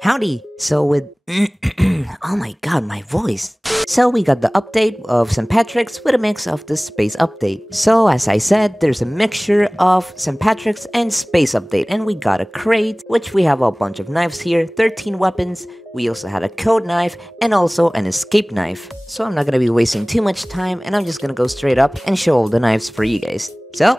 Howdy! So with... oh my god, my voice! So we got the update of St. Patrick's with a mix of the Space Update. So as I said, there's a mixture of St. Patrick's and Space Update and we got a crate, which we have a bunch of knives here, 13 weapons, we also had a code knife and also an escape knife. So I'm not gonna be wasting too much time and I'm just gonna go straight up and show all the knives for you guys. So,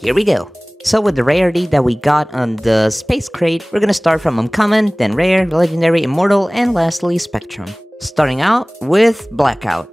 here we go. So with the rarity that we got on the space crate, we're gonna start from uncommon, then rare, legendary, immortal, and lastly spectrum. Starting out with blackout.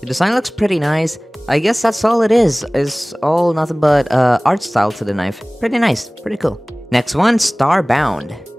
The design looks pretty nice. I guess that's all it is. It's all nothing but uh, art style to the knife. Pretty nice, pretty cool. Next one, Starbound.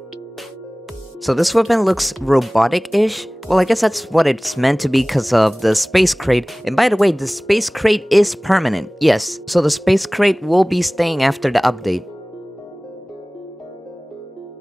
So this weapon looks robotic-ish. Well, I guess that's what it's meant to be because of the space crate. And by the way, the space crate is permanent. Yes, so the space crate will be staying after the update.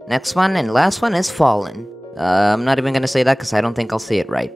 Next one and last one is Fallen. Uh, I'm not even gonna say that because I don't think I'll say it right.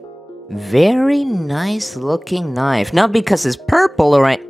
Very nice looking knife. Not because it's purple, alright?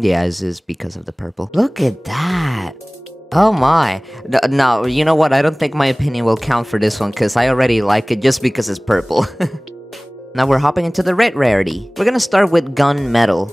Yeah, it is is because of the purple. Look at that. Oh my. No, you know what? I don't think my opinion will count for this one because I already like it just because it's purple. now we're hopping into the red rarity. We're gonna start with gunmetal.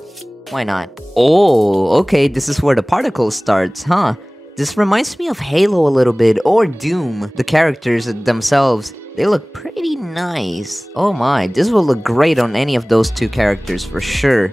Why not? Oh, okay, this is where the particle starts, huh? This reminds me of Halo a little bit, or Doom. The characters themselves, they look pretty nice. Oh my, this will look great on any of those two characters for sure.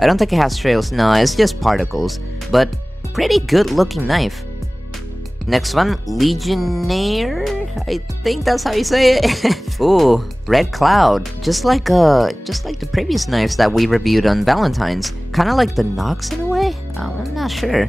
I don't think it has trails, no, it's just particles. But pretty good looking knife. Next one, Legionnaire? I think that's how you say it. Ooh, Red Cloud. Just like uh just like the previous knives that we reviewed on Valentine's. Kinda like the Nox in a way? I'm not sure.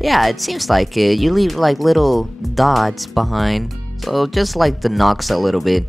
Yeah, it seems like it. You leave like little dots behind. So just like the Nox a little bit.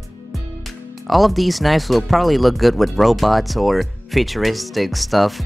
All of these knives will probably look good with robots or futuristic stuff.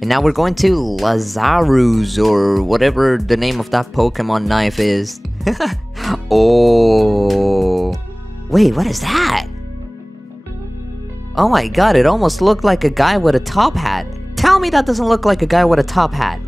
And now we're going to Lazarus, or whatever the name of that Pokemon knife is. oh. Wait, what is that? Oh my god, it almost looked like a guy with a top hat. Tell me that doesn't look like a guy with a top hat.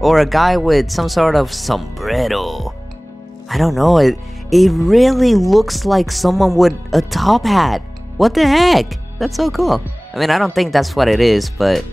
Or a guy with some sort of sombrero. I don't know, it, it really looks like someone with a top hat. What the heck? That's so cool. I mean, I don't think that's what it is, but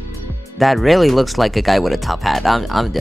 that really looks like a guy with a top hat. I'm, I'm,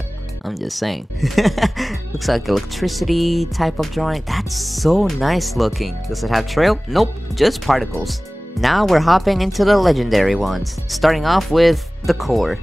I'm just saying. looks like electricity type of drawing. That's so nice looking. Does it have trail? Nope, just particles. Now we're hopping into the legendary ones. Starting off with the core.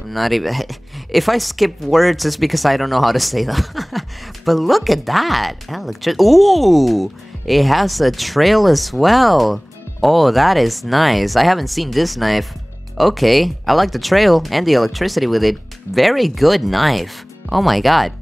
I'm not even... If I skip words, it's because I don't know how to say them. but look at that. Electric... Ooh! It has a trail as well. Oh, that is nice. I haven't seen this knife. Okay, I like the trail and the electricity with it. Very good knife. Oh my god.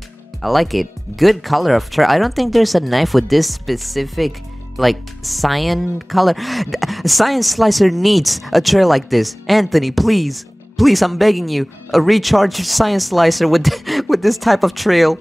I like it. Good color of trail. I don't think there's a knife with this specific, like, cyan color. Cyan Slicer needs a trail like this. Anthony, please. Please, I'm begging you. A recharge Cyan Slicer with, with this type of trail.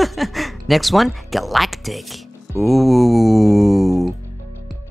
Next one, Galactic. Ooh.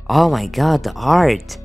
Oh my god, the art.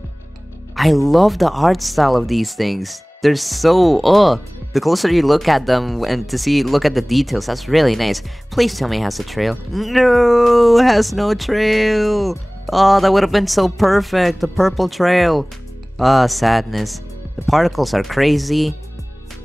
I love the art style of these things. They're so, oh, the closer you look at them and to see, look at the details, that's really nice. Please tell me it has a trail. No, has no trail. Oh, that would have been so perfect, the purple trail. Ah, oh, sadness. The particles are crazy.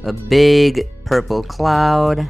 A big purple cloud.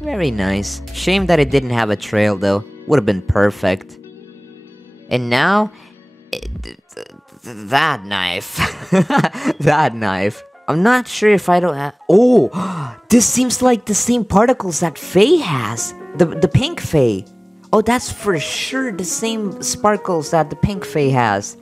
Very nice. Shame that it didn't have a trail though. Would have been perfect. And now, that knife. that knife. I'm not sure if I don't have... Oh! This seems like the same particles that Faye has. The, the pink Faye. Oh, that's for sure the same sparkles that the pink Faye has.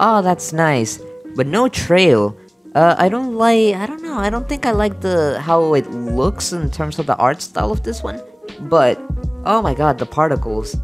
Oh, that's nice. But no trail. Uh, I don't like... I don't know. I don't think I like the how it looks in terms of the art style of this one. But, oh my god, the particles.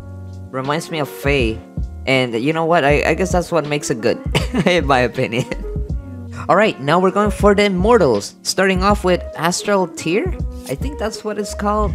Reminds me of Faye. And you know what? I, I guess that's what makes it good, in my opinion. Alright, now we're going for the Immortals. Starting off with Astral Tear? I think that's what it's called.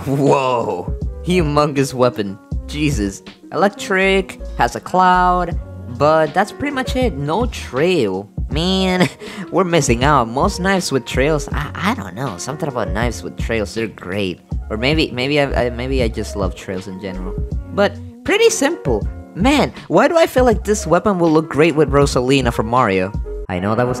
Whoa! Humongous weapon. Jesus. Electric, has a cloud, but that's pretty much it. No trail. Man, we're missing out. Most knives with trails, I, I don't know. Something about knives with trails, they're great. Or maybe maybe I, I maybe I just love trails in general. But Pretty simple. Man, why do I feel like this weapon will look great with Rosalina from Mario? I know that was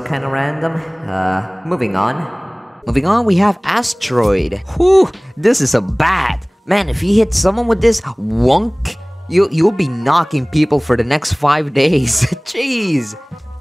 kind of random. Uh, moving on. Moving on, we have Asteroid. Whew, this is a bat. Man, if you hit someone with this wonk, you, you'll be knocking people for the next five days. Jeez,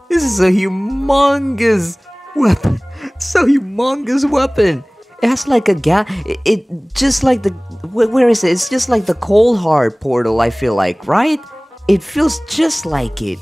this is a humongous weapon. So humongous weapon. It has like a gap. It, it, just like the where is it? It's just like the cold hard portal. I feel like right. It feels just like it.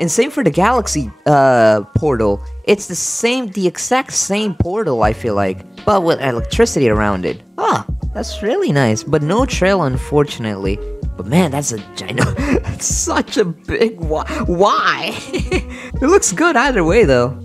And same for the galaxy uh portal. It's the same, the exact same portal. I feel like, but with electricity around it. Ah, that's really nice. But no trail, unfortunately. But man, that's a gino. that's such a big why. Why? it looks good either way, though.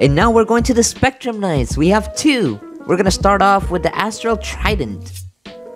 And now we're going to the Spectrum Knights. We have two. We're gonna start off with the Astral Trident.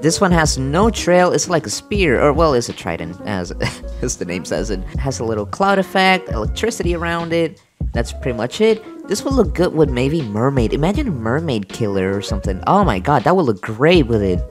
This one has no trail, it's like a spear, or well, it's a trident, as, as the name says it. Has a little cloud effect, electricity around it. That's pretty much it. This would look good with maybe Mermaid. Imagine a Mermaid Killer or something. Oh my god, that would look great with it.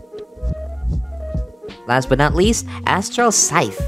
Last but not least, Astral Scythe.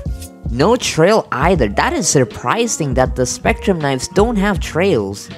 No trail either. That is surprising that the Spectrum Knives don't have trails.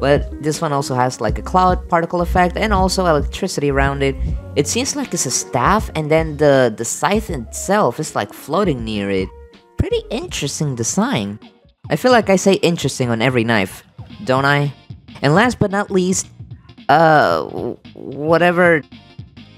But this one also has like a cloud particle effect and also electricity around it. It seems like it's a staff and then the, the scythe itself is like floating near it. Pretty interesting design. I feel like I say interesting on every knife, don't I? And last but not least, uh, whatever,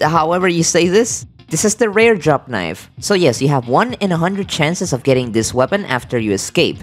however you say this, this is the rare drop knife. So yes, you have 1 in a 100 chances of getting this weapon after you escape.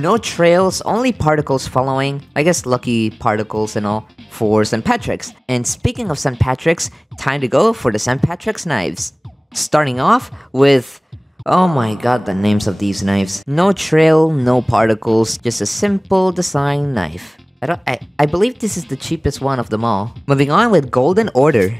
No trails, only particles following. I guess lucky particles and all for St. Patrick's. And speaking of St. Patrick's, time to go for the St. Patrick's knives. Starting off with Oh my god, the names of these knives. No trail, no particles, just a simple design knife. I don't I, I believe this is the cheapest one of them all. Moving on with Golden Order.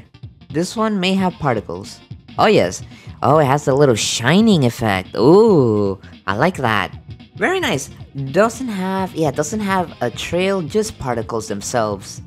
This one may have particles. Oh yes. Oh, it has a little shining effect. Ooh, I like that. Very nice. Doesn't have, yeah, doesn't have a trail, just particles themselves.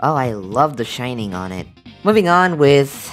Oh, I love the shining on it. Moving on with...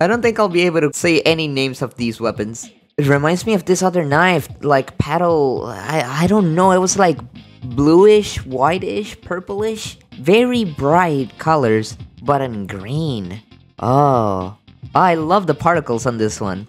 I don't think I'll be able to say any names of these weapons. It reminds me of this other knife, like paddle, I, I don't know, it was like bluish, whitish, purplish, very bright colors, but in green. Oh, I love the particles on this one.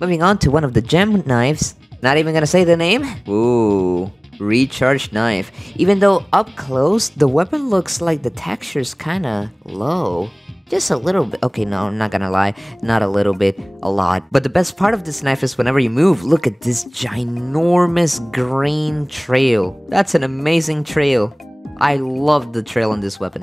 Moving on to one of the gem knives. Not even gonna say the name? Ooh, recharge knife. Even though up close, the weapon looks like the texture's kinda low. Just a little bit. Okay, no, I'm not gonna lie. Not a little bit, a lot. But the best part of this knife is whenever you move, look at this ginormous green trail. That's an amazing trail. I love the trail on this weapon.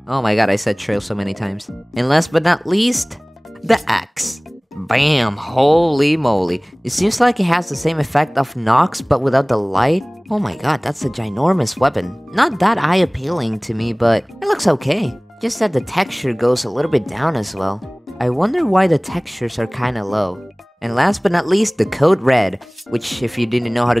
Oh my god, I said trail so many times. And last but not least, the axe. Bam! Holy moly. It seems like it has the same effect of Nox, but without the light. Oh my god, that's a ginormous weapon. Not that eye appealing to me, but it looks okay. Just that the texture goes a little bit down as well. I wonder why the textures are kinda low. And last but not least, the code red, which if you didn't know how to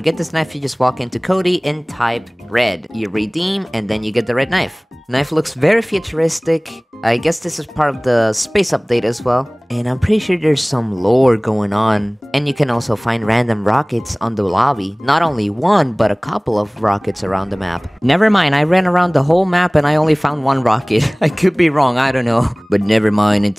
get this knife, you just walk into Cody and type red. You redeem and then you get the red knife. Knife looks very futuristic. I guess this is part of the space update as well. And I'm pretty sure there's some lore going on. And you can also find random rockets on the lobby. Not only one, but a couple of rockets around the map. Never mind, I ran around the whole map and I only found one rocket. I could be wrong, I don't know. But never mind, it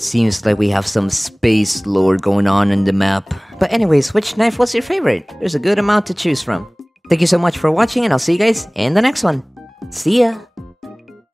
seems like we have some space lore going on in the map. But anyways, which knife was your favorite? There's a good amount to choose from. Thank you so much for watching and I'll see you guys in the next one. See ya!